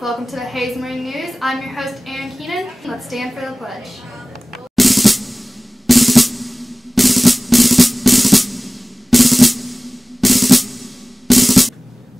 Welcome to the Hayes Morning News. I'm your host, Aaron Keenan. Let's stand for the pledge.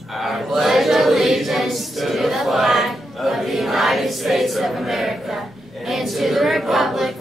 I pledge allegiance to the flag of the United States of America and to the republic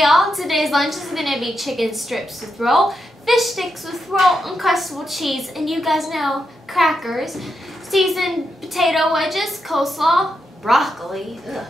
Y'all, today's lunch is gonna be chicken strips with roll, fish sticks with roll, uncrustable cheese, and you guys know, crackers, seasoned potato wedges, coleslaw, broccoli, ugh,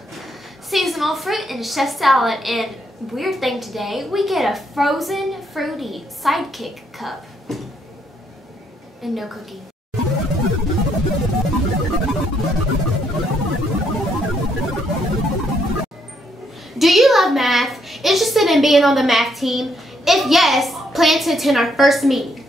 seasonal fruit, and chef salad. And weird thing today, we get a frozen fruity sidekick cup. And no cookie. Do you love math? Interested in being on the math team? If yes, plan to attend our first meeting.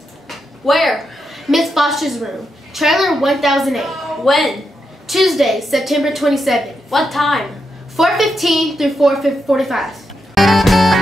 Where? Miss Foster's room, trailer 1008. When? Tuesday, September 27th, What time? 4.15 through 4.45.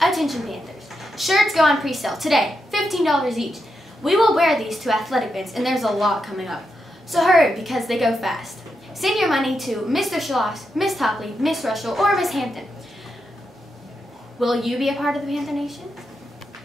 Attention Panthers. Shirts go on pre-sale today, $15 each. We will wear these to athletic events and there's a lot coming up. So hurry because they go fast. Send your money to Mr. Schloss, Miss Topley, Miss Russell, or Miss Hampton. Will you be a part of the Panther Nation?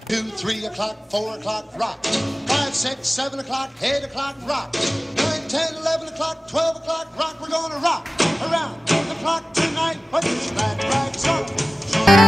Two, three o'clock, four o'clock, rock. Five, six, seven o'clock, eight o'clock, rock. Nine, ten, eleven o'clock, twelve o'clock, rock. We're gonna rock around the clock tonight. Put your rags on.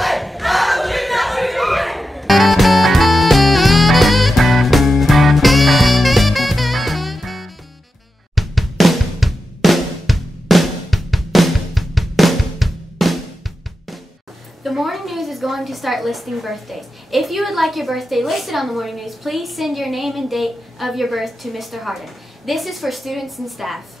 The Morning News is going to start listing birthdays. If you would like your birthday listed on the Morning News, please send your name and date of your birth to Mr. Harden. This is for students and staff.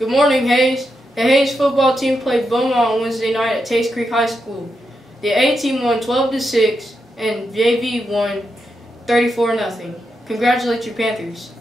Good morning, Hayes. The Hayes football team played Beaumont on Wednesday night at Tates Creek High School. The A team won 12 to 6 and JV won 34 0. Congratulate your Panthers.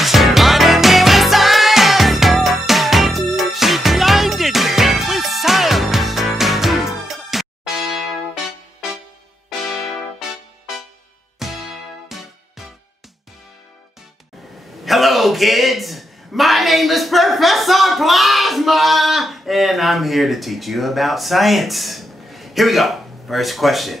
Hello, kids. My name is Professor Plasma, and I'm here to teach you about science. Here we go. First question.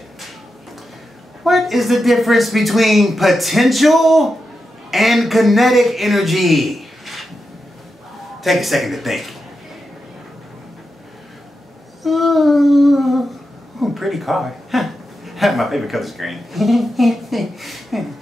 What is the difference between potential and kinetic energy? Take a second to think. Oh, oh, pretty car. My favorite color is green.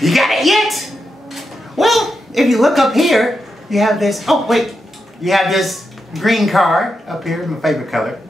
You got it yet? Well, if you look up here, you have this. Oh, wait. You have this green car up here, my favorite color.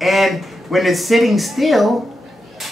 And when it's sitting still,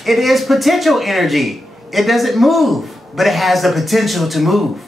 it is potential energy. It doesn't move, but it has the potential to move.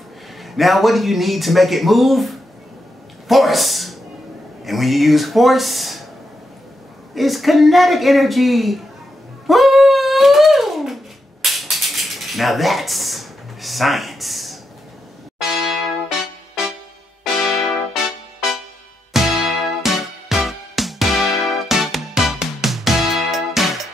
Now, what do you need to make it move? Force. And when you use force, it's kinetic energy. Woo! Now that's science.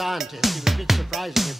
scientist. He was a bit surprising.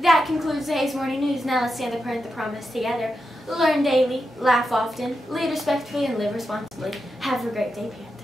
That concludes today's morning news. Now let's stand the prayer the promise together. Learn daily, laugh often, lead respectfully, and live responsibly. Have a great day, Panther.